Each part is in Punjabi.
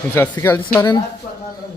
ਸਤਿ ਸ਼੍ਰੀ ਅਕਾਲ ਜੀ ਸਾਰਿਆਂ ਨੂੰ।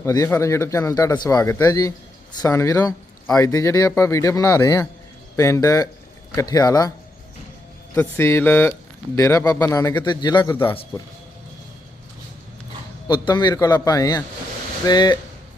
ਵਧੀਆ ਫਾਰਮ YouTube ਚੈਨਲ ਤੁਹਾਡਾ ਸਵਾਗਤ ਹੈ ਜੀ। ਕਿਸਾਨ ਵੀਰੋ, ਅੱਜ ਦੀ ਜਿਹੜੀ ਆਪਾਂ ਵੀਡੀਓ ਬਣਾ ਰਹੇ ਆ ਪਿੰਡ ਕਠਿਆਲਾ, ਤਹਿਸੀਲ ਡੇਰਾ ਬਾਬਾ ਨਾਨਕ ਤੇ ਜ਼ਿਲ੍ਹਾ ਗੁਰਦਾਸਪੁਰ। ਉੱਤਮ ਵੀਰ ਕੋਲ ਆਪਾਂ ਆਏ ਆ ਤੇ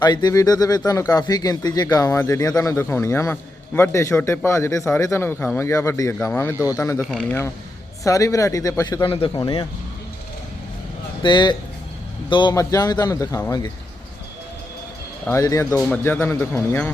ਅੱਜ ਦੀ ਵੀਡੀਓ ਦੇ ਵਿੱਚ ਤੁਹਾਨੂੰ ਕਾਫੀ ਗਿਣਤੀ 'ਚ ਗਾਵਾਂ ਜਿਹੜੀਆਂ ਤੁਹਾਨੂੰ ਦਿਖਾਉਣੀਆਂ ਵਾ। ਵੱਡੇ, ਛੋਟੇ ਭਾਅ ਜਿਹੜੇ ਸਾਰੇ ਤੁਹਾਨੂੰ ਵਿਖਾਵਾਂਗੇ ਆ ਵੱਡੀਆਂ ਗਾਵਾਂ ਵੀ ਦੋ ਤੁਹਾਨੂੰ ਦਿਖਾਉਣੀਆਂ ਵਾ। ਸਾਰੀ ਵੈਰਾਈਟੀ ਦੇ ਪਸ਼ੂ ਤੁਹਾਨੂੰ ਦਿਖਾਉਣੇ ਆ। ਤੇ ਦੋ ਮੱਝਾਂ ਵੀ ਤੁਹਾਨੂੰ ਦਿਖਾਵਾਂਗੇ। ਆ ਜਿਹੜੀਆਂ ਦੋ ਮੱਝਾਂ ਤੁਹਾਨੂੰ ਦਿਖਾਉਣੀਆਂ ਵਾ।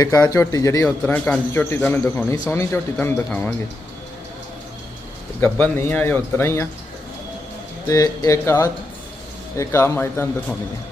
ਇੱਕ ਆ ਝੋਟੀ ਜਿਹੜੀ ਉਸ ਤਰ੍ਹਾਂ ਕੰਜ ਝੋਟੀ ਤੁਹਾਨੂੰ ਦਿਖਾਉਣੀ ਸੋਹਣੀ ਝੋਟੀ ਤੁਹਾਨੂੰ ਦਿਖਾਵਾਂਗੇ। ਗੱਬਨ ਨਹੀਂ ਆ ਇਹ ਉਸ ਤਰ੍ਹਾਂ ਹੀ ਆ। ਤੇ ਇੱਕ ਆ ਇੱਕ ਆ ਮਾਈ ਤੁਹਾਨੂੰ ਦਿਖਾਉਣੀ ਹੈ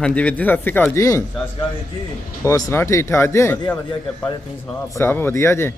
ਹਾਂਜੀ ਵੀਰ ਜੀ ਸਤਿ ਸ਼੍ਰੀ ਅਕਾਲ ਜੀ। ਸਤਿ ਸ਼੍ਰੀ ਅਕਾਲ ਵੀਰ ਜੀ। ਹੋਰ ਸੁਣਾਓ ਠੀਕ ਠਾਕ ਜੀ? ਵਧੀਆ ਵਧੀਆ ਕਿਰਪਾ ਜੀ ਤੁਸੀਂ ਸੁਣਾਓ ਸਭ ਵਧੀਆ ਜੀ।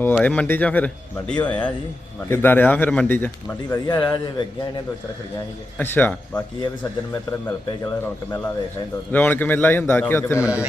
ਹੋ ਆਏ ਮੰਡੀ ਚੋਂ ਫਿਰ? ਮੰਡੀ ਹੋਏ ਆ ਜੀ ਮੰਡੀ। ਕਿੱਦਾਂ ਰਿਹਾ ਫਿਰ ਮੰਡੀ 'ਚ? ਮੰਡੀ ਵਧੀਆ ਰਿਹਾ ਜੇ ਵੇਗੀਆਂ ਇਹਨੇ ਦੋ ਚਾਰ ਖੜੀਆਂ ਸੀਗੇ ਅੱਛਾ। ਬਾਕੀ ਇਹ ਵੀ ਸੱਜਣ ਮਿੱਤਰ ਮਿਲ ਪਏ ਚਲੋ ਰੌਣਕ ਮੇਲਾ ਵੇਖ ਰਹੇ ਦੋ। ਰੌਣਕ ਮੇਲਾ ਹੀ ਹੁੰਦਾ ਕਿ ਉੱਥੇ ਮੰਡੀ।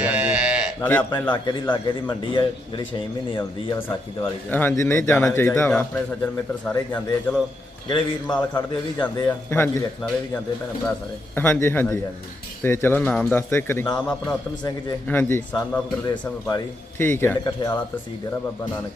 ਨਾਲੇ ਆਪਣੇ ਇਲਾਕੇ ਦੀ ਲਾਗੇ ਦੀ ਮੰਡੀ ਆ ਜਿਹੜੀ 6 ਮਹੀਨੇ ਆਉਂਦੀ ਆ ਵਿਸਾਖੀ ਦੀਵਾਲੀ ਤੇ ਹਾਂਜੀ ਨਹੀਂ ਜਾਣਾ ਚਾਹੀਦਾ ਵਾ। ਆਪਣੇ ਸੱਜਣ ਮਿੱਤਰ ਸਾਰੇ ਹੀ ਜਾਂਦੇ ਆ ਚਲੋ ਜਿਹੜੇ ਵੀਰ ਮਾਲ ਖੜਦੇ ਉਹ ਵੀ ਜਾਂਦੇ ਆ ਹਾਂਜੀ। ਬਾਕੀ ਵੇਖਣ ਵਾਲੇ ਵੀ ਜਾਂਦੇ ਭੈਣ ਭਰਾ ਸਾਰੇ। ਹਾਂਜੀ। ਹਾਂਜੀ ਹਾਂਜੀ। ਤੇ ਚਲੋ ਨਾਮ ਦੱਸ ਦੇ ਕਰੀ ਨਾਮ ਆਪਣਾ ਉਤਮ ਸਿੰਘ ਜੀ। ਹਾਂਜੀ। ਸਨ ਆਫ ਗੁਰਦੇਵ ਸਿੰਘ ਵਪਾਰੀ। ਠੀਕ ਹੈ। ਪਿੰਡ ਕਠਿਆਲਾ ਤਹਿਸੀਲ ਡੇਰਾ ਬਾਬਾ ਨਾਨਕ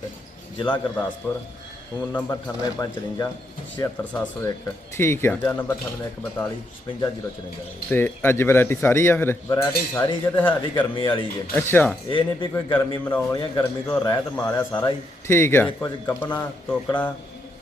ਜ਼ਿਲ੍ਹਾ ਗੁਰਦਾਸਪੁਰ। ਫੋਨ ਨੰਬਰ 98554 76701 ਠੀਕ ਹੈ। ਦੂਜਾ ਨੰਬਰ 9842 55054 ਤੇ ਅੱਜ ਵੈਰਾਈਟੀ ਸਾਰੀ ਆ ਫਿਰ? ਵੈਰਾਈਟੀ ਸਾਰੀ ਜੇ ਤੇ ਹੈ ਵੀ ਗਰਮੀ ਵਾਲੀ ਜੇ। ਅੱਛਾ। ਇਹ ਨਹੀਂ ਵੀ ਕੋਈ ਗਰਮੀ ਮਨਾਉਣ ਵਾਲੀ ਆ ਗਰਮੀ ਤੋਂ ਰਹਿਤ ਮਾਰਿਆ ਸਾਰਾ ਹੀ। ਠੀਕ ਹੈ। ਇਹ ਕੁਝ ਗੱਬਣਾ ਟੋਕਣਾ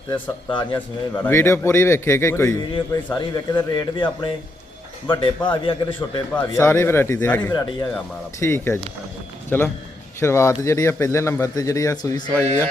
ਤੇ ਸ- ਤਾਜ਼ੀਆਂ ਸੁਈਆਂ ਹੀ ਵੜਾ ਵੀਡੀਓ ਪੂਰੀ ਵੇਖੇ ਕਿ ਕੋਈ? ਵੀਡੀਓ ਕੋਈ ਸਾਰੀ ਵੇਖੇ ਤੇ ਰੇਟ ਵੀ ਆਪਣੇ ਵੱਡੇ ਭਾਅ ਵੀ ਆ ਕਿਤੇ ਛੋਟੇ ਭਾਅ ਵੀ ਆ। ਸਾਰੀ variety ਦੇ ਸਾਰੀ ਹੈਗੇ। ਵੈਰਾਈਟੀ ਹੈਗਾ ਮਾਲ ਆਪਣਾ। ਠੀਕ ਹੈ ਜੀ। ਚਲੋ ਸ਼ੁਰੂਆਤ ਜਿਹੜੀ ਆ ਪਹਿਲੇ ਨੰਬਰ ਤੇ ਜਿਹੜੀ ਆ ਸੂਈ ਸਵਾਈ ਆ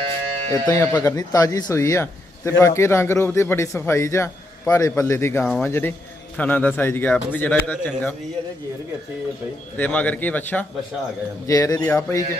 ਇਤਾਂ ਹੀ ਆਪਾਂ ਕਰਨੀ ਤਾਜੀ ਸੂਈ ਆ। ਤੇ ਬਾਕੀ ਰੰਗ ਰੂਪ ਦੀ ਬੜੀ ਸਫ਼ਾਈ ਜਾਂ ਭਾਰੇ ਪੱਲੇ ਦੀ ਗਾਂ ਆ ਜਿਹੜੀ। ਖਾਣਾ ਦਾ ਸਾਈਜ਼ ਗੈਪ ਵੀ ਜਿਹੜਾ ਇਹਦਾ ਚੰਗਾ। ਵੀ ਇਹਦੇ ਜੇਰ ਵੀ ਇੱਥੇ ਹੀ ਹੈ ਪਈ ਤੇ ਮਗਰ ਕੀ ਵੱਛਾ? ਬੱਛਾ ਆ ਗਿਆ ਜੇਰ ਇਹਦੀ ਆ ਪਈ ਜੇ।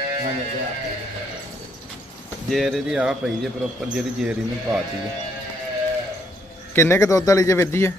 ਜੇਰ ਇਹਦੀ ਆ ਪਈ ਜੇ ਪ੍ਰੋਪਰ ਜਿਹੜੀ ਜੇਰ ਇਹਨੂੰ ਪਾਤੀ ਜੇ। ਕਿੰਨੇ ਕ ਦੁੱਧ ਵਾਲੀ ਜੇ ਵਿੱਦੀ ਹੈ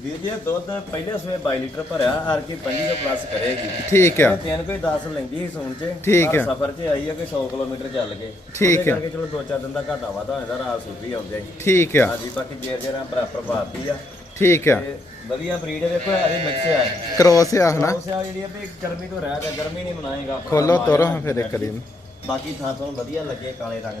ਵੀਰ ਜੀ ਇਹ ਦੁੱਧ ਪਹਿਲੇ ਸਵੇ 22 ਲੀਟਰ ਭਰਿਆ ਹਰ ਕੀ 25 ਤੋਂ ਪਲੱਸ ਕਰੇਗੀ। ਠੀਕ ਆ। ਇਹ ਦਿਨ ਕੋਈ 10 ਲੈਂਦੀ ਸੀ ਸੂਣ ਚ ਠੀਕ ਆ। ਸਫ਼ਰ 'ਚ ਆਈ ਹੈ ਕਿ 100 ਕਿਲੋਮੀਟਰ ਚੱਲ ਗਏ। ਠੀਕ ਆ। ਕਰਕੇ ਚਲੋ ਦੋ ਚਾਰ ਦਿਨ ਦਾ ਘਾਟਾ ਵਾਧਾ ਹੋ ਜਾਂਦਾ ਰਾਤ ਸੂਪੀ ਆਉਂਦੇ ਜੀ। ਠੀਕ ਆ। ਹਾਂਜੀ ਬਾਕੀ ਜੇਰ ਜੇਰਾਂ ਬਰਾਬਰ ਪਾਤੀ ਆ। ਠੀਕ ਆ। ਤੇ ਵਧੀਆ ਬਰੀਡ ਵੇਖੋ ਹਰੀ ਮਿਕਸ ਆ। ਕ੍ਰੋਸ ਆ ਹਨਾ? ਉਸ ਆ ਜਿਹੜੀ ਆ ਵੀ ਗਰਮੀ ਤੋਂ ਰਹਿ ਗਿਆ ਗਰਮੀ ਨਹੀਂ ਮਨਾਏਗਾ ਖੋਲੋ ਤੋਰੋ ਆ। ਫਿਰ ਇੱਕ ਇਹਨੂੰ। ਬਾਕੀ ਥਾਂ ਤੁਹਾਨੂੰ ਵਧੀਆ ਲੱਗੇ ਕਾਲੇ ਰੰਗ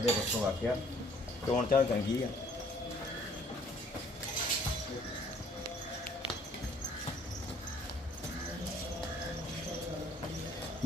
ਦੇ ਬੱਸੋਂ ਆਖਿਆ ਟੋਣ ਚਾਲ ਚੰਗੀ ਆ।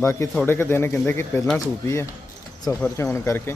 ਬਾਕੀ ਥੋੜੇ ਕੁ ਦਿਨ ਕਹਿੰਦੇ ਕਿ ਪਹਿਲਾਂ ਸੂਪੀ ਹੈ ਸਫ਼ਰ ਚ ਆਉਣ ਕਰਕੇ।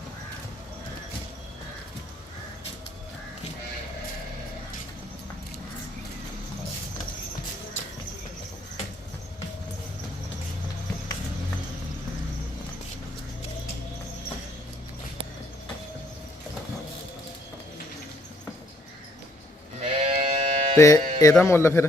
ਤੇ ਇਹਦਾ ਮੁੱਲ ਫਿਰ?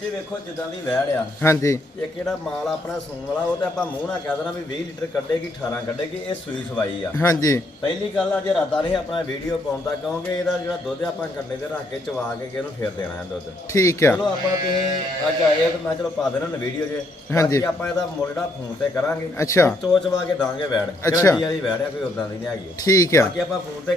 ਜੀ ਵੇਖੋ ਜਿੱਦਾਂ ਦੀ ਵਹਿੜ ਆ। ਹਾਂਜੀ। ਇਹ ਕਿਹੜਾ ਮਾਲ ਆਪਣਾ ਸੂਣ ਵਾਲਾ ਉਹ ਤੇ ਆਪਾਂ ਮੂੰਹ ਨਾਲ ਕਹਿ ਦੇਣਾ ਵੀ 20 ਲੀਟਰ ਕੱਢੇਗੀ 18 ਕੱਢੇਗੀ ਇਹ ਸੂਈ ਸਵਾਈ ਆ। ਹਾਂਜੀ। ਪਹਿਲੀ ਗੱਲ ਅੱਜ ਇਰਾਦਾ ਨਹੀਂ ਆਪਣਾ ਵੀਡੀਓ ਪਾਉਣ ਦਾ ਕਿਉਂਕਿ ਇਹਦਾ ਜਿਹੜਾ ਦੁੱਧ ਆਪਾਂ ਕੰਡੇ ਤੇ ਰੱਖ ਕੇ ਚਵਾ ਕੇ ਇਹਨੂੰ ਫੇਰ ਦੇਣਾ ਹੈ ਦੁੱਧ। ਠੀਕ ਆ। ਚਲੋ ਆਪਾਂ ਤੁਸੀਂ ਅੱਜ ਆਏ ਤਾਂ ਮੈਂ ਚਲੋ ਪਾ ਦੇਣਾ ਵੀਡੀਓ 'ਚ ਹਾਂਜੀ। ਆਪਾਂ ਇਹਦਾ ਮੁੱਲ ਜਿਹੜਾ ਫੋਨ ਤੇ ਕਰਾਂਗੇ। ਅੱਛਾ। ਚੋਚਵਾ ਕੇ ਦਾਂਗੇ ਵੈੜ। ਅੱਛਾ। ਵਾਲੀ ਵੈੜ ਆ ਕੋਈ ਉਦਾਂ ਦੀ ਨਹੀਂ ਹੈਗੀ। ਠੀਕ ਆ। ਬਾਕੀ ਆਪਾਂ ਫੋਨ ਤੇ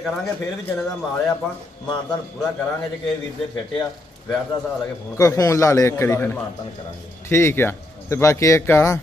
ਕਰਾਂਗੇ ਫਿਰ ਵੀ ਜਿੰਨੇ ਦਾ ਮਾਲ ਆ ਆਪਾਂ ਮਾਨਤਾਨ ਪੂਰਾ ਕਰਾਂਗੇ ਜੇ ਕਿਸੇ ਵੀਰ ਦੇ ਫਿੱਟ ਆ ਵੈੜ ਦਾ ਹਿਸਾਬ ਲਾ ਕੇ ਫੋਨ ਕੋਈ ਫੋਨ ਲਾ ਲਿਆ ਇੱਕ ਵਾਰੀ ਕਰਾਂਗੇ। ਠੀਕ ਆ। ਤੇ ਬਾਕੀ ਇੱਕ ਆ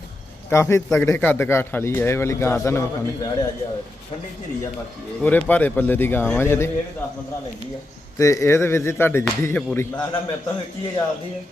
ਕਾਫੀ ਤਗੜੇ ਕੱਦ ਕਾਠ ਵਾਲੀ ਹੈ ਇਹ ਵਾਲੀ ਗਾਂ ਤੁਹਾਨੂੰ ਵਿਖਾਉਣੀ। ਵੈੜ ਆ ਜੀ ਆਵੇ। ਠੰਡੀ ਧੀਰੀ ਆ ਬਾਕੀ ਇਹ। ਪੂਰੇ ਭਾਰੇ ਪੱਲੇ ਦੀ ਗਾਂ ਆ ਜਿਹੜੀ। ਇਹ ਵੀ 10 15 ਲੈਂਦੀ ਆ। ਤੇ ਇਹ ਤੇ ਵੀਰ ਜੀ ਤੁਹਾਡੇ ਜਿੱਡੀ ਜੇ ਪੂਰੀ। ਮੈਂ ਨਾ ਮੇਰੇ ਤੋਂ ਕੀ ਜਾਂਦੀ ਹੈ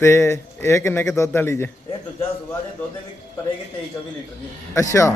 ਤੇ ਇਹ ਕਿੰਨੇ ਕੁ ਦੁੱਧ ਵਾਲੀ ਜੇ? ਇਹ ਦੂਜਾ ਸੁਬਾ ਜੇ ਦੁੱਧ ਵੀ ਕਰੇਗੀ 23 24 ਲੀਟਰ ਦੀ। ਅੱਛਾ।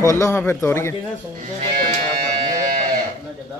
ਖੋਲੋ ਹਾਂ ਫਿਰ ਤੋਰੀਏ। ਬਾਕੀ ਨੇ ਸੁਣ ਕੇ ਤੇ ਪਰਿਵਾਰ ਕਰਨੀ ਹੈ ਆਪਣਾ ਜਿੱਦਾਂ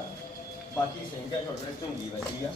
ਬਾਕੀ ਸਿੰਘ ਹੈ ਛੋਟੇ ਝੁੰਗੀ ਵੱਜੀ ਆ।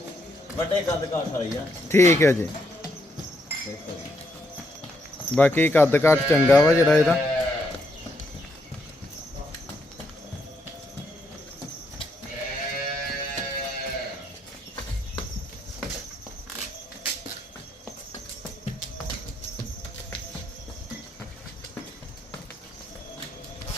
ਵੱਡੇ ਕੱਦ ਕਾਠ ਵਾਲੀ ਆ। ਠੀਕ ਹੈ ਜੀ। ਦੇਖੋ ਜੀ। ਬਾਕੀ ਕੱਦ ਕਾਠ ਚੰਗਾ ਵਾ ਜਿਹੜਾ ਇਹਦਾ।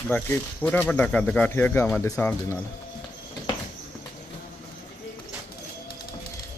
ਬਾਕੀ ਪੂਰਾ ਵੱਡਾ ਕੱਦ ਕਾਠ ਹੈ ਗਾਵਾਂ ਦੇ ਹਿਸਾਬ ਦੇ ਨਾਲ।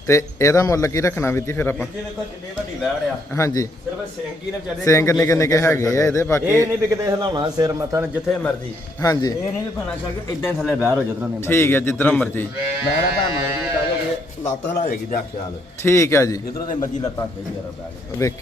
ਤੇ ਇਹਦਾ ਮੁੱਲ ਕੀ ਰੱਖਣਾ ਵੀਰ ਜੀ ਫਿਰ ਆਪਾਂ? ਵੀਰ ਜੀ ਵੇਖੋ ਕਿੰਨੀ ਵੱਡੀ ਵੈੜ ਆ। ਹਾਂਜੀ। ਸਿਰਫ ਸਿੰਘ ਹੀ ਨੇ ਵਿਚਾਰੇ ਸਿੰਘ ਨਿੱਕੇ ਨਿੱਕੇ ਹੈਗੇ ਆ ਇਹਦੇ ਬਾਕੀ ਇਹ ਨਹੀਂ ਵੀ ਕਿਤੇ ਹਿਲਾਉਣਾ ਸਿਰ ਮੱਥਾ ਜਿੱਥੇ ਮਰਜ਼ੀ। ਹਾਂਜੀ। ਇਹ ਨਹੀਂ ਵੀ ਬਣਾ ਸਕਦੇ ਇਦਾਂ ਥੱਲੇ ਬਾਹਰ ਹੋ ਜਦੋਂ ਨੇ ਠੀਕ ਹੈ ਜਿੱਧਰੋਂ ਮਰਜ਼ੀ। ਮੈਂ ਨਾ ਭਾਵੇਂ ਮਰਜ਼ੀ ਦਾ ਲੱਤ ਹਲਾ ਜਾਏਗੀ ਦੇਖ ਖਿਆਲ ਠੀਕ ਹੈ ਜੀ। ਜਿੱਧਰੋਂ ਦੇ ਮਰਜ਼ੀ ਲੱਤਾਂ ਖੇਜ ਯਾਰ ਬੈਗ ਵੇਖ।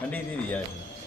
ਠੰਡੀ ਦੀ ਵੀ ਆ ਇਹ।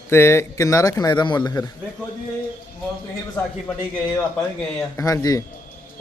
ਤੇ ਕਿੰਨਾ ਰੱਖਣਾ ਇਹਦਾ ਮੁੱਲ ਫਿਰ? ਵੇਖੋ ਜੀ ਮੋਲ ਤੁਸੀਂ ਵਿਸਾਖੀ ਮੰਡੀ ਗਏ ਆਪਾਂ ਵੀ ਗਏ ਆ। ਹਾਂਜੀ।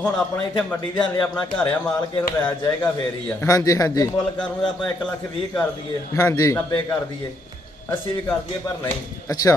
ਹੁਣ ਆਪਣਾ ਇੱਥੇ ਮੰਡੀ ਦੇ ਹਾਲੇ ਆਪਣਾ ਘਰ ਆ ਮਾਲ ਕੇ ਰਾਜ ਜਾਏਗਾ ਫੇਰ ਹੀ ਆ। ਹਾਂਜੀ ਹਾਂਜੀ। ਮੁੱਲ ਕਰੂੰਗਾ ਆਪਾਂ 1 ਲੱਖ 20 ਕਰ ਦਈਏ ਹਾਂਜੀ। 90 ਕਰ ਦਈਏ 80 ਵੀ ਕਰ ਦਈਏ ਪਰ ਨਹੀਂ। ਅੱਛਾ।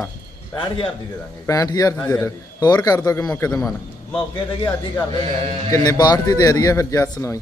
65000 ਦੀ ਦੇ ਦਾਂਗੇ। 65000 ਦੀ ਦੇ ਦਿਓ। ਹੋਰ ਕਰ ਦੋਗੇ ਮੌਕੇ ਤੇ ਮਨ? ਮੌਕੇ ਤੇ ਕਿ ਅੱਜ ਹੀ ਕਰ ਦਿੰਦੇ ਆ ਕਿੰਨੇ 62 ਦੀ ਦੇ ਰਹੀ ਹੈ ਫਿਰ ਜੱਸ ਨੋਈ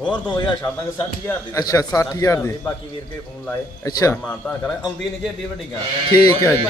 ਹੋਰ 2000 ਛੱਡ ਦਾਂਗੇ 60000 ਦੀ ਦੇ ਅੱਛਾ, ਦਾਂਗੇ। 60,000 ਦੀ। ਬਾਕੀ ਵੀਰ ਕੇ ਫੋਨ ਲਾਏ ਅੱਛਾ। ਮਾਨਤਾ ਕਰਾਂ। ਆਉਂਦੀ ਨਹੀਂ ਜੇ ਏਡੀ ਵੱਡੀ ਗਾ ਠੀਕ ਹੈ ਜੀ।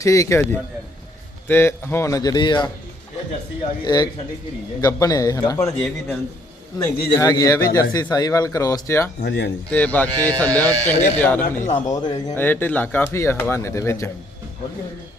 ਠੀਕ ਹੈ ਜੀ। ਤੇ ਹੁਣ ਜਿਹੜੀ ਆ ਇਹ ਜੱਸੀ ਆ ਗਈ ਇਹ ਇਹ ਠੰਡੀ ਧੀਰੀ ਜੇ। ਗੱਬਣ ਹੈ ਇਹ ਹਨਾ? ਗੱਪਣ ਜੇ ਵੀ ਦਿਨ ਲੈਂਦੀ ਜਗ੍ਹਾ ਹੈਗੀ ਆ ਵੀ ਜਰਸੀ ਸਾਈਵਾਲ ਕ੍ਰੋਸ ਚ ਆ। ਹਾਂਜੀ ਹਾਂਜੀ। ਤੇ ਬਾਕੀ ਥੱਲੇ ਚੰਗੀ ਤਿਆਰ ਹੋਣੀ। ਢਿੱਲਾਂ ਬਹੁਤ ਰਹੀਆਂ ਇਹ ਢਿੱਲਾ ਕਾਫੀ ਆ ਹਵਾਨੇ ਦੇ ਵਿੱਚ।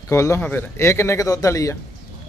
ਖੋਲੋ ਹਾਂ ਫਿਰ। ਇਹ ਕਿੰਨੇ ਕੁ ਦੁੱਧ ਵਾਲੀ ਆ?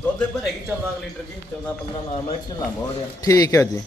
ਦੁੱਧ ਦੇ ਭਰੇਗੀ 14 ਲੀਟਰ ਜੀ 14 15 ਨਾਰਮਲ ਢਿੱਲਾਂ ਬਹੁਤ ਆ। ਠੀਕ ਹੈ ਜੀ।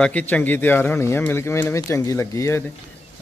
ਬਾਕੀ ਚੰਗੀ ਤਿਆਰ ਹੋਣੀ ਆ ਮਿਲਕ ਮੇਨ ਵੀ ਚੰਗੀ ਲੱਗੀ ਆ ਇਹਦੇ।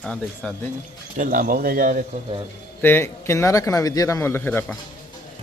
ਆ ਦੇਖ ਸਕਦੇ ਜੀ। ਢਿੱਲਾਂ ਬਹੁਤ ਜਾ ਦੇਖੋ ਫਿਰ ਤੇ ਕਿੰਨਾ ਰੱਖਣਾ ਵਿਦਿਆ ਦਾ ਮੁੱਲ ਫਿਰ ਆਪਾਂ?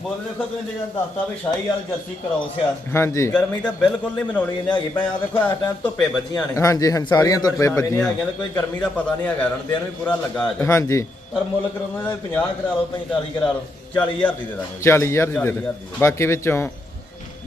ਬੋਲ ਦੇਖੋ ਤੁਸੀਂ ਜਦ ਦੱਸਤਾ ਵੀ ਸ਼ਾਹੀ ਵਾਲ ਜਰਸੀ ਕਰਾਉਸ ਆ ਹਾਂਜੀ। ਗਰਮੀ ਤਾਂ ਬਿਲਕੁਲ ਨਹੀਂ ਮਨਾਉਣੀ ਇਹਨੇ ਹੈਗੀ। ਭਾਈ ਆ ਵੇਖੋ ਇਸ ਟਾਈਮ ਧੁੱਪੇ ਵੱਜੀਆਂ ਨੇ। ਹਾਂਜੀ ਹਾਂ ਸਾਰੀਆਂ ਧੁੱਪੇ ਹੈਗੀਆਂ ਤੇ ਕੋਈ ਗਰਮੀ ਦਾ ਪਤਾ ਨਹੀਂ ਹੈਗਾ। ਰਣ ਦਿਨ ਵੀ ਪੂਰਾ ਲੱਗਾ ਅੱਜ। ਹਾਂਜੀ। ਪਰ ਮੁੱਲ ਕਰਾਉਣਾ ਦਾ 50 ਕਰਾ ਲਓ 45 ਕਰਾ ਲਓ 40000 ਦੀ ਦੇ ਦਾਂਗੇ। 40000 ਦੀ ਦੇ 40,000 ਦੇ ਦੀ। ਬਾਕੀ ਵਿੱਚੋਂ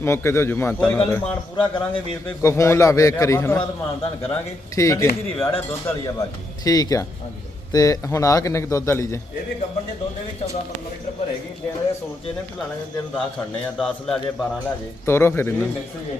ਮੌਕੇ ਤੇ ਹੋ ਜੂ ਮਾਨਤਾ ਕੋਈ ਗੱਲ ਨਾਲ। ਨੀ, ਮਾਣ ਪੂਰਾ ਕਰਾਂਗੇ ਵੀਰ ਕੋਈ ਕੋਈ ਫੋਨ ਲਾਵੇ ਇੱਕ ਵਾਰੀ, ਹਨਾ? ਹਨਾ ਮਾਨਦਾਨ ਕਰਾਂਗੇ। ਠੀਕ ਹੈ। ਦੀ ਵਿਆੜਾ ਦੁੱਧ ਵਾਲੀ ਆ ਬਾਕੀ। ਠੀਕ ਆ। ਹਾਂਜੀ। ਤੇ ਹੁਣ ਆ ਕਿੰਨੇ ਕੁ ਦੁੱਧ ਵਾਲੀ ਜੇ? ਇਹ ਵੀ ਗੱਬਣ ਦੇ ਦੁੱਧ ਦੇ ਵਿੱਚ 14 15 ਲੀਟਰ ਭਰੇਗੀ। ਦਿਨ ਦੇ ਸੋਚੇ ਨੇ ਢਲਾਣਾ ਦਿਨ 10 ਖੜਨੇ ਆ 10 ਲੈ ਜੇ 12 ਲੈ ਜੇ। ਤੋਰੋ ਫਿਰ ਇਹ ਇਹਨੂੰ ਮਿਕਸ ਜੇ।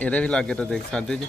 ਇਹਦੇ ਵੀ ਲਾਗੇ ਤਾਂ ਦੇਖ ਸਕਦੇ ਜੀ।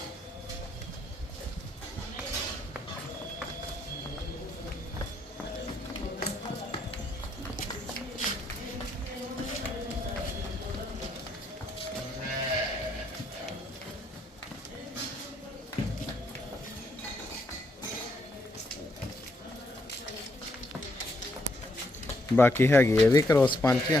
ਬਾਕੀ ਹੈਗੀ ਇਹ ਵੀ ਕ੍ਰੋਸ ਪੰਚ ਆ।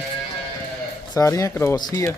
ਸਾਰੀਆਂ ਕ੍ਰੋਸ ਹੀ ਆ,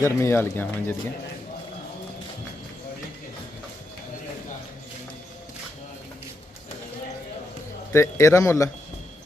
ਗਰਮੀ ਵਾਲੀਆਂ ਹੁਣ ਜਿਹੜੀਆਂ। ਤੇ ਇਹਦਾ ਮੁੱਲ?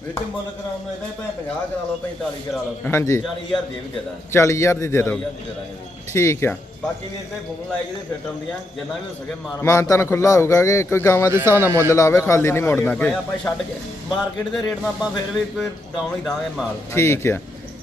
ਵਿੱਚ ਮੁੱਲ ਕਰਾਉਣ ਨੂੰ ਇਹਦਾ ਭਾਵੇਂ 50 ਕਰਾ ਲਓ 45 ਕਰਾ ਲਓ। ਹਾਂਜੀ। 40000 ਦੀ ਇਹ ਵੀ ਦੇ ਦਾਂਗੇ। 40000 ਦੀ ਦੇ ਦਿਓ। 40000 ਦੀ ਦੇ ਦਾਂਗੇ ਵੀਰ। ਠੀਕ ਆ। ਬਾਕੀ ਵੀਰ ਕੋਈ ਫੋਨ ਲਾਏਗੀ ਤੇ ਫਿੱਟ ਹੁੰਦੀਆਂ ਜਿੰਨਾ ਵੀ ਹੋ ਸਕੇ ਮਾਨ ਮਾਨ ਤਾਂ ਖੁੱਲਾ ਹੋਊਗਾ ਕਿ ਕੋਈ ਗਾਵਾਂ ਦੇ ਹਿਸਾਬ ਨਾਲ ਮੁੱਲ ਲਾਵੇ ਖਾਲੀ ਨਹੀਂ ਮੋੜਨਾ ਕਿ ਆਪਾਂ ਛੱਡ ਕੇ ਮਾਰਕੀਟ ਦੇ ਰੇਟ ਨਾਲ ਆਪਾਂ ਫਿਰ ਵੀ ਕੋਈ ਡਾਊਨ ਹੀ ਦਾਂਗੇ ਮਾਲ। ਠੀਕ ਆ।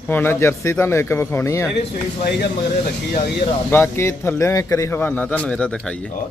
ਹੁਣ ਜਰਸੀ ਤੁਹਾਨੂੰ ਇੱਕ ਵਿਖਾਉਣੀ ਆ। ਇਹ ਵੀ ਸੂਈ ਸਵਾਈ ਜਾਂ ਮਗਰੇ ਰੱਖੀ ਆ ਗਈ ਹੈ ਰਾਤ ਬਾਕੀ ਥੱਲੇ ਇੱਕ ਵਾਰੀ ਹਵਾਨਾ ਤੁਹਾਨੂੰ ਇਹਦਾ ਦਿਖਾਈਏ। ਹੋਰ।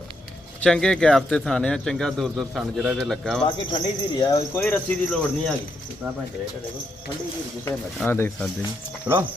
ਚੰਗੇ ਗੈਪ ਤੇ ਥਾਣੇ ਆ ਚੰਗਾ ਦੂਰ ਦੂਰ ਥਣ ਜਿਹੜਾ ਇਹਦੇ ਲੱਗਾ ਵਾ। ਬਾਕੀ ਠੰਡੀ ਦੀ ਰਿਆ ਕੋਈ ਰੱਸੀ ਦੀ ਲੋੜ ਨਹੀਂ ਹੈਗੀ। ਕਿतना ਭਾਂਡੇ ਰੇਟ ਦੇਖੋ ਠੰਡੀ ਦੀ ਕਿਸੇ ਮੈਂ ਆ ਦੇਖ ਸਕਦੇ ਜੀ। ਚਲੋ।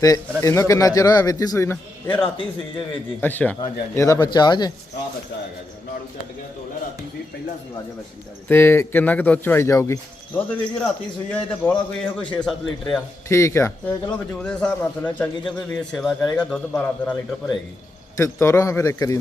ਤੇ ਇਹਨੂੰ ਕਿੰਨਾ ਚਿਰ ਹੋਇਆ ਵਿੱਚ ਹੀ ਸੂਈ ਨਾ? ਇਹ ਰਾਤੀ ਸੂਈ ਜੇ ਵੀਰ ਜੀ। ਅੱਛਾ। ਇਹਦਾ ਬੱਚਾ ਆ ਜੇ? ਆ ਬੱਚਾ ਹੈਗਾ ਜੀ। ਨਾੜੂ ਛੱਡ ਗਿਆ ਤੋਲਾ ਰਾਤੀ ਸੂਈ ਪਹਿਲਾਂ ਸੂਆ ਜੇ ਬੱਚੀ ਦਾ ਜੀ। ਤੇ ਕਿੰਨਾ ਕੁ ਦੁੱਧ ਚਵਾਈ ਜਾਊਗੀ? ਦੁੱਧ ਵੀਰ ਜੀ ਰਾਤੀ ਸੂਈ ਆ ਤੇ ਬੋਲਾ ਕੋਈ ਇਹੋ ਕੋਈ 6-7 ਲੀਟਰ ਆ। ਠੀਕ ਆ। ਤੇ ਚਲੋ ਵਜੂਦ ਦੇ ਹਿਸਾਬ ਨਾਲ ਥੱਲੇ ਚੰਗੀ ਜੇ ਕੋਈ ਵੀਰ ਸੇਵਾ ਕਰੇਗਾ ਦੁੱਧ 12-13 ਲੀਟਰ ਭਰੇਗੀ। ਤੇ ਤੋਰੋ ਹਾਂ ਫਿਰ ਇੱਕ ਵਾਰੀ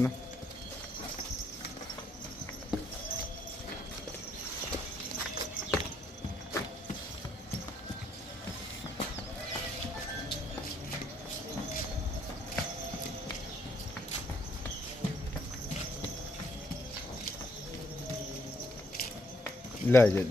ਲੈ ਜਾ।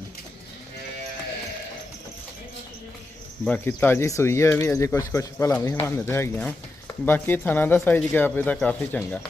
ਬਾਕੀ ਤਾਜੀ ਸੂਈ ਹੈ ਵੀ ਅਜੇ ਕੁਝ ਕੁਝ ਭਲਾ ਵੀ ਹਮਾਨੇ ਤੇ ਹੈਗੀਆਂ। ਬਾਕੀ ਥਣਾ ਦਾ ਸਾਈਜ਼ ਗੈਪ ਇਹਦਾ ਕਾਫੀ ਚੰਗਾ।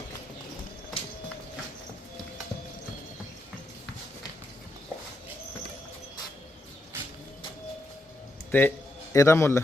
ਤੇ ਇਹਦਾ ਮੁੱਲ?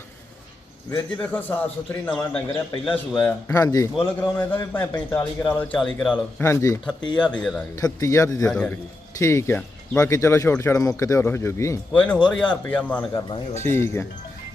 ਵੀਰ ਜੀ ਵੇਖੋ ਸਾਫ਼ ਸੁਥਰੀ ਨਵਾਂ ਡੰਗਰ ਆ ਪਹਿਲਾ ਸੂਆ ਆ। ਹਾਂਜੀ। ਮੁੱਲ ਕਰਾਉਣਾ ਇਹਦਾ ਵੀ ਭਾਵੇਂ 45 ਕਰਾ ਲਓ 40 ਕਰਾ ਲਓ। ਹਾਂਜੀ। 38000 ਦੀ ਦੇ ਦਾਂਗੇ। 38000 ਦੀ ਦੇ ਦੋਗੇ। ਠੀਕ ਆ। ਬਾਕੀ ਚਲੋ ਛੋਟ ਛੋਟ ਮੌਕੇ ਤੇ ਹੋਰ ਹੋ ਜਾਊਗੀ ਕੋਈ ਨਹੀਂ ਹੋਰ 1000 ਰੁਪਇਆ ਮਾਨ ਕਰ ਦਾਂਗੇ। ਠੀਕ ਹੈ।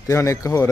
ਤੇ ਹੁਣ ਇੱਕ ਹੋਰ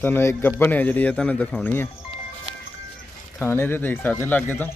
ਤੁਹਾਨੂੰ ਇੱਕ ਗੱਬਣ ਹੈ ਜਿਹੜੀ ਇਹ ਤੁਹਾਨੂੰ ਦਿਖਾਉਣੀ ਹੈ। ਥਾਣੇ ਦੇ ਦੇਖ ਸਕਦੇ ਲਾਗੇ ਤੋਂ।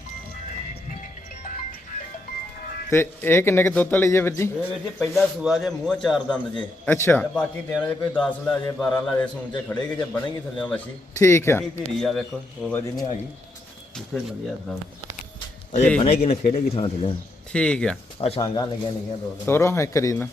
ਤੇ ਇਹ ਕਿੰਨੇ ਕੁ ਦੁੱਧ ਵਾਲੀ ਜੇ ਵੀਰ ਜੀ? ਇਹ ਵੀਰ ਜੀ ਪਹਿਲਾ ਸੂਆ ਜੇ ਮੂੰਹ ਚਾਰ ਦੰਦ ਜੇ। ਅੱਛਾ। ਤੇ ਬਾਕੀ ਦੇਣ ਜੇ ਕੋਈ 10 ਲੈ ਜੇ 12 ਲੈ ਜੇ ਸੂਣ ਚ ਖੜੇਗੀ ਜੇ ਬਣੇਗੀ ਥੱਲੇ ਵਸੀ ਠੀਕ ਆ। ਕੀ ਧੀਰੀ ਆ ਵੇਖੋ ਉਹੋ ਜਿਹੀ ਨਹੀਂ ਹੈਗੀ। ਇੱਥੇ ਵਧੀਆ ਥਾਂ ਅਜੇ ਬਣੇਗੀ ਨਾ ਖੇਡੇਗੀ ਥਾਂ ਤੇ ਲੈ ਠੀਕ ਆ। ਆ ਛਾਂਗਾ ਲੱਗੀਆਂ ਲੱਗੀਆਂ ਦੋ ਦੋ ਤੋਰੋ ਹੈ ਕਰੀ ਨਾ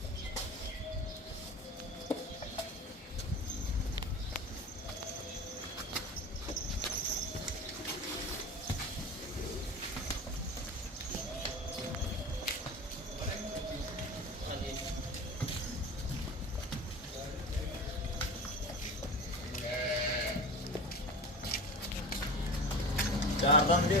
ਚਾਰ ਦੰਦ ਦੇ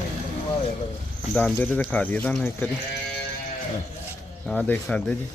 ਦੰਦ ਤੇ ਦਿਖਾ ਦਈਏ ਤੁਹਾਨੂੰ ਇੱਕ ਵਾਰੀ। ਆਹ ਦੇਖ ਸਕਦੇ ਜੀ।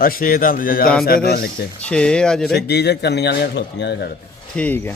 ਆ ਛੇ ਦੰਦ ਜਾ ਜਾ ਦੰਦ ਦੇ ਵੱਲ ਲਿਖੇ 6 ਆ ਜਿਹੜੇ। ਸਿੱਗੀ ਜੇ ਕੰਨੀਆਂ ਵਾਲੀਆਂ ਖਲੋਤੀਆਂ ਦੇ ਤੇ। ਠੀਕ ਹੈ।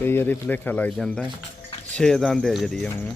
ਕਈ ਵਾਰੀ ਭੁਲੇਖਾ ਲੱਗ ਜਾਂਦਾ 6 ਦੰਦ ਹੈ ਜਿਹੜੀ ਮੂੰਹ।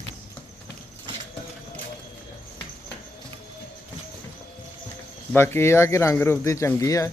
ਬਾਕੀ ਇਹ ਆ ਕਿ ਰੰਗ ਰੂਪ ਦੀ ਚੰਗੀ ਆ।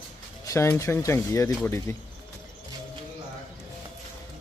ਸ਼ਾਈਨ ਸ਼ਾਈਨ ਚੰਗੀ ਆ ਇਹਦੀ ਬੋਡੀ ਦੀ।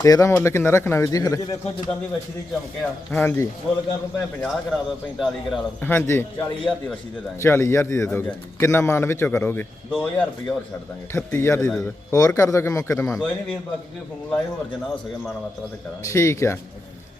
ਤੇ ਇਹਦਾ ਮੁੱਲ ਕਿੰਨਾ ਰੱਖਣਾ ਵੀ ਜੀ ਫਿਰ? ਜੀ ਵੇਖੋ ਜਿੱਦਾਂ ਦੀ ਵੱਛੀ ਦੀ ਚਮਕਿਆ ਹਾਂਜੀ। ਮੁੱਲ ਕਰ ਲਓ ਭਾਵੇਂ 50 ਕਰਾ ਦਿਓ 45 ਕਰਾ ਲਓ ਹਾਂਜੀ। 40000 ਦੀ ਵੱਛੀ ਦੇ ਦਾਂਗੇ। 40000 ਦੀ ਦੇ ਦੋਗੇ। ਹਾਂਜੀ, ਹਾਂਜੀ। ਕਿੰਨਾ ਮਾਨ ਵਿੱਚੋਂ ਕਰੋਗੇ? 2000 ਰੁਪਏ ਹੋਰ ਛੱਡ ਦਾਂਗੇ। 38000 ਦੀ ਦੇ ਦੋ ਹੋਰ ਕਰ ਦੋਗੇ ਮੌਕੇ ਤੇ ਮਾਨ? ਕੋਈ ਨਹੀਂ ਵੀਰ ਬਾਕੀ ਕੋਈ ਫੋਨ ਲਾਏ ਹੋਰ ਜਿੰਨਾ ਹੋ ਸਕੇ ਮਾਨ ਮਾਤਰਾ ਤੇ ਕਰਾਂਗੇ। ਠੀਕ ਆ।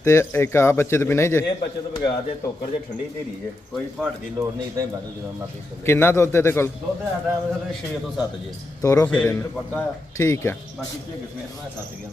ਤੇ ਇੱਕ ਆ ਬੱਚੇ ਤੋਂ ਬਿਨਾਂ ਹੀ ਜੇ? ਇਹ ਬੱਚੇ ਤੋਂ ਬਗਾਰ ਜੇ ਟੋਕਰ ਜੇ ਠੰਡੀ ਧੀਰੀ ਜੇ ਕੋਈ ਭਾਟ ਦੀ ਲੋੜ ਨਹੀਂ ਤਾਂ ਬਾਜੂ ਜਦੋਂ ਚੱਲੇ। ਕਿੰਨਾ ਦੁੱਧ ਇਹਦੇ ਕੋਲ? ਦੁੱਧ ਦਾ ਟਾਈਮ ਸਰ 6 ਤੋਂ 7 ਜੇ। ਤੋਰੋ 6 ਫਿਰ ਇਹਨੂੰ। ਪੱਕਾ ਆ। ਠੀਕ ਆ। ਬਾਕੀ ਝਿੱਗ ਸਮੇਤ ਮੈਂ 7 ਗਿਆ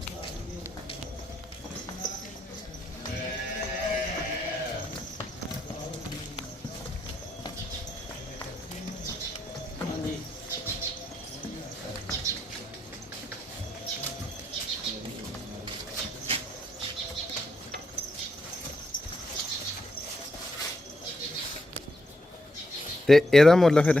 ਤੇ ਇਹਦਾ ਮੁੱਲ ਫਿਰ?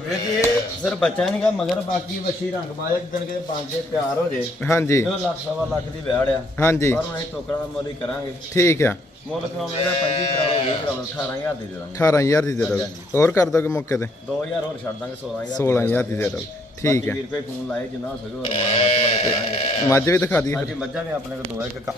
ਵੀਰ ਜੀ ਇਹ ਸਰ ਬੱਚਾ ਨਹੀਂਗਾ ਮਗਰ ਬਾਕੀ ਵੱਛੀ ਰੰਗ ਬਾਜਾ ਜਿੱਦਣ ਕੇ ਬਣ ਕੇ ਤਿਆਰ ਹੋ ਜੇ ਹਾਂਜੀ। ਇਹ ਲੱਖ ਸਵਾ ਲੱਖ ਦੀ ਵਿਆੜ ਆ। ਹਾਂਜੀ। ਪਰ ਹੁਣ ਅਸੀਂ ਟੋਕਰਾਂ ਦਾ ਮੁੱਲ ਹੀ ਕਰਾਂਗੇ। ਠੀਕ ਆ। ਮੁੱਲ ਕਰਾਉਣਾ ਇਹਦਾ 25 ਕਰਾ ਲਓ 20 ਕਰਾ ਲਓ 18000 ਦੀ ਦੇ ਦਾਂਗੇ। 18000 ਦੀ ਦੇ ਦੋਗੇ ਹੋਰ ਕਰ ਦੋਗੇ ਮੌਕੇ ਤੇ? 2000 ਹੋਰ ਛੱਡ ਦਾਂਗੇ 16000 16000 ਦੀ ਦੇ ਦੋਗੇ। ਠੀਕ ਬਾਕੀ ਹੈ ਵੀਰ ਕੋਈ ਫੋਨ ਲਾਏ ਜਿੰਨਾ ਹੋ ਸਕੇ ਹੋਰ ਮਾਰਾ ਵਾਰ ਕਰਾਂਗੇ। ਮੱਝ ਵੀ ਦਿਖਾ ਦਈਏ ਫਿਰ। ਹਾਂਜੀ ਮੱਝਾਂ ਵੀ ਆਪਣੇ ਕੋਲ ਦੋ ਇੱਕ ਕ-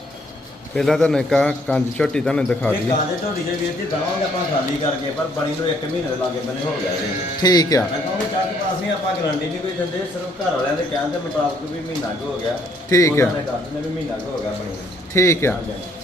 ਪਹਿਲਾਂ ਤੁਹਾਨੂੰ ਇੱਕ ਆਹ ਕੰਜ ਝੋਟੀ ਤੁਹਾਨੂੰ ਦਿਖਾ ਇਹ ਦਈਏ। ਗਾਂ ਝੋਟੀ ਦੇ ਵੀਰ ਜੀ ਦਵਾਂਗੇ ਆਪਾਂ ਖਾਲੀ ਕਰਕੇ ਪਰ ਬਣੀ ਨੂੰ 1 ਮਹੀਨੇ ਦੇ ਲਾਗੇ ਬਨੇ ਹੋ ਗਿਆ ਜੀ। ਠੀਕ ਆ। ਮੈਂ ਕਹਾਂਗੇ ਚੱਕ ਪਾਸ ਨਹੀਂ ਆਪਾਂ ਗਰੰਟੀ ਨਹੀਂ ਕੋਈ ਦਿੰਦੇ ਸਿਰਫ ਘਰ ਵਾਲਿਆਂ ਦੇ ਕਹਿਣ ਦੇ ਮੁਤਾਬਕ ਵੀ ਮਹੀਨਾ ਕੁ ਹੋ ਗਿਆ। ਠੀਕ ਹੈ। ਉਹਨਾਂ ਨੇ ਦੱਸ ਦਿੰਦੇ ਵੀ ਮਹੀਨਾ ਕੁ ਹੋ ਗਿਆ ਬਣੀ ਨੂੰ। ਠੀਕ ਆ। ਹਾਂਜੀ, ਹਾਂਜੀ।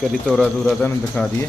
ਕਦੀ ਤੋਰਾ ਦੂਰਾ ਤੁਹਾਨੂੰ ਦਿਖਾ ਦਈਏ।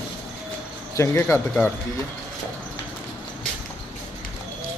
ਚੰਗੇ ਕੱਦ ਕਾਟਦੀ ਹੈ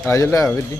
ਆ ਜਾ ਲੈ ਆ ਵੀਰ ਜੀ।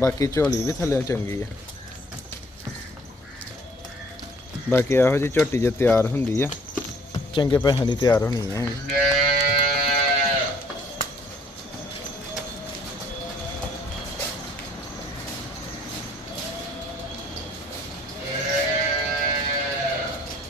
ਬਾਕੀ ਝੋਲੀ ਵੀ ਥੱਲੇ ਚੰਗੀ ਆ। ਬਾਕੀ ਇਹੋ ਜੀ ਝੋਟੀ ਜੇ ਤਿਆਰ ਹੁੰਦੀ ਆ ਚੰਗੇ ਪੈਸਿਆਂ ਦੀ ਤਿਆਰ ਹੋਣੀ ਹੈ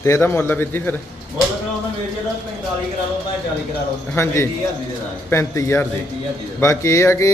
ਤੇ ਇਹਦਾ ਮੁੱਲ ਵੀਰ ਜੀ ਫਿਰ? ਮੁੱਲ ਕਰਾਉਣਾ ਵੀਰ ਜੀ ਦਾ 45 ਕਰਾ ਲਓ ਮੈਂ 40 ਕਰਾ ਲਓ। ਹਾਂਜੀ। 35000 ਦੀ ਦਾਂਗੇ। 35000 ਦੀ। 35000 ਦੀ ਦੇ ਬਾਕੀ ਇਹ ਆ ਕਿ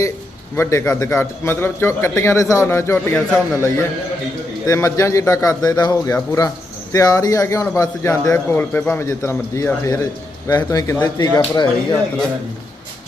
ਵੱਡੇ ਕੱਦ ਕਾਟ, ਮਤਲਬ ਝੋ ਕੱਟੀਆਂ ਦੇ ਹਿਸਾਬ ਨਾਲ, ਝੋਟੀਆਂ ਦੇ ਹਿਸਾਬ ਨਾਲ ਲਈਏ। ਤੇ ਮੱਝਾਂ ਜਿੱਡਾ ਕੱਦ ਇਹਦਾ ਹੋ ਗਿਆ ਪੂਰਾ। ਤਿਆਰ ਹੀ ਆ ਕਿ ਹੁਣ ਬਸ ਜਾਂਦੇ ਆ ਕੋਲ ਪੇ, ਭਾਵੇਂ ਜਿਸ ਤਰ੍ਹਾਂ ਮਰਜ਼ੀ ਆ, ਫੇਰ ਵੈਸੇ ਤੁਸੀਂ ਕਹਿੰਦੇ ਚੀਗਾ ਭਰਾਇਆ ਹੀ ਆ ਉਤਰਾ।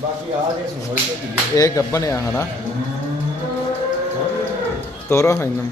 ਬਾਕੀ ਆ ਜੇ ਸੋਹਣੀ ਝੋਟੀ ਇਹ ਗੱਬਨ ਆ, ਹਨਾ? ਤੋਰੋ ਇਹਨੂੰ।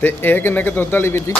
ਤੇ ਇਹ ਕਿੰਨੇ ਕੁ ਦੁੱਧ ਵਾਲੀ ਵੀਰ ਜੀ?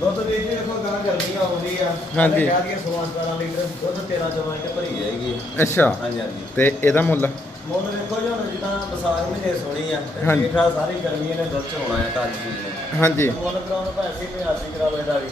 ਦੁੱਧ ਵੀਰ ਜੀ ਦੇਖੋ ਗਾਂ ਗਰਮੀ ਆਉਂਦੀ ਆ। ਹਾਂਜੀ। ਕਹਿ ਦਈਏ 16 17 ਲੀਟਰ ਦੁੱਧ 13 14 ਲੀਟਰ ਭਰੀ ਜਾਏਗੀ। ਅੱਛਾ। ਹਾਂਜੀ ਹਾਂਜੀ। ਤੇ ਇਹਦਾ ਮੁੱਲ? ਮੁੱਲ ਵੇਖੋ ਜੀ ਹੁਣ ਜਿੱਦਾਂ ਵਿਸਾਖ ਮਹੀਨੇ ਸੋਣੀ ਆ ਤੇ ਹਾਂਜੀ। ਜੇਠਾ ਸਾਰੀ ਗਰਮੀ ਇਹਨੇ ਦੁੱਧ ਚ ਹੋਣਾ ਆ ਤਾਜੀ ਚੀਜ਼ ਨੇ ਹਾਂਜੀ ਮੁੱਲ ਕਰਾਉਣਾ ਤਾਂ 80 85 ਕਰਾ ਲਓ ਇਹਦਾ ਵੀ।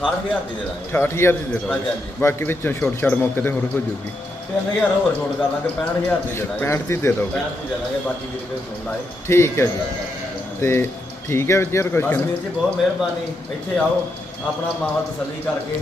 68000 ਦੀ ਦੇ ਦਾਂਗੇ। 68000 ਦੀ ਦੇ ਹਾਂਜੀ, ਦੋ ਹਾਂਜੀ। ਬਾਕੀ ਵਿੱਚੋਂ ਛੋਟ ਛੜ ਮੌਕੇ ਤੇ ਹੋਰ ਹੋ ਜਾਊਗੀ। 3000 ਹੋਰ ਛੋੜ ਕਰ ਲਾਂਗੇ 65000 ਦੀ ਦੇ ਦਾਂਗੇ। 65 ਦੀ ਦੇ ਦੋਗੇ। 65 ਦੀ ਦੇ ਦਾਂਗੇ ਬਾਕੀ ਵੀਰ ਕੋਈ ਫੋਨ ਲਾਏ। ਠੀਕ ਹੈ ਜੀ। ਤੇ ਠੀਕ ਹੈ ਹੋਰ ਕੁਝ ਬਸ ਵੀਰ ਜੀ ਬਹੁਤ ਮਿਹਰਬਾਨੀ ਇੱਥੇ ਆਓ ਆਪਣਾ ਮਾਵਾ ਤਸੱਲੀ ਕਰਕੇ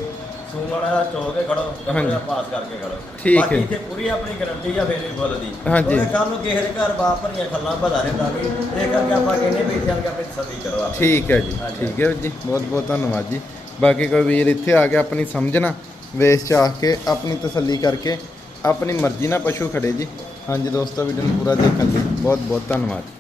ਸੂਮ ਵਾਲਾ ਚੋ ਕੇ ਖੜੋ। ਕੱਪੜਾ ਪਾਸ ਕਰਕੇ ਖੜੋ ਠੀਕ ਬਾਕੀ ਹੈ। ਇੱਥੇ ਪੂਰੀ ਆਪਣੀ ਗਾਰੰਟੀ ਆ ਫੇਰ ਫੁੱਲ ਦੀ ਹਾਂਜੀ। ਕੱਲ ਨੂੰ ਕਿਸੇ ਦੇ ਘਰ ਬਾਪ ਭਰੀਆਂ ਖੱਲਾਂ ਭਦਾ ਰਹਿੰਦਾ ਵੀ ਇਹ ਕਰਕੇ ਆਪਾਂ ਕਹਿੰਦੇ ਵੀ ਇੱਥੇ ਆ ਕੇ ਆਪਣੀ ਤਸੱਲੀ ਕਰੋ ਆਪ। ਠੀਕ ਹੈ ਜੀ। ਠੀਕ ਹੈ ਵੀਰ ਜੀ ਬਹੁਤ ਬਹੁਤ ਧੰਨਵਾਦ ਜੀ ਬਾਕੀ ਕੋਈ ਵੀਰ ਇੱਥੇ ਆ ਕੇ ਆਪਣੀ ਸਮਝਣਾ ਵੇਚ ਚਾਹ ਕੇ ਆਪਣੀ ਤਸੱਲੀ ਕਰਕੇ ਆਪਣੀ ਮਰਜ਼ੀ ਨਾਲ ਪਸ਼ੂ ਖੜੇ ਜੀ ਹਾਂਜੀ ਦੋਸਤੋ ਵੀਡੀਓ ਨੂੰ ਪੂਰਾ ਦੇਖਣ ਲਈ ਬਹੁਤ ਬਹੁਤ ਧੰਨਵਾਦ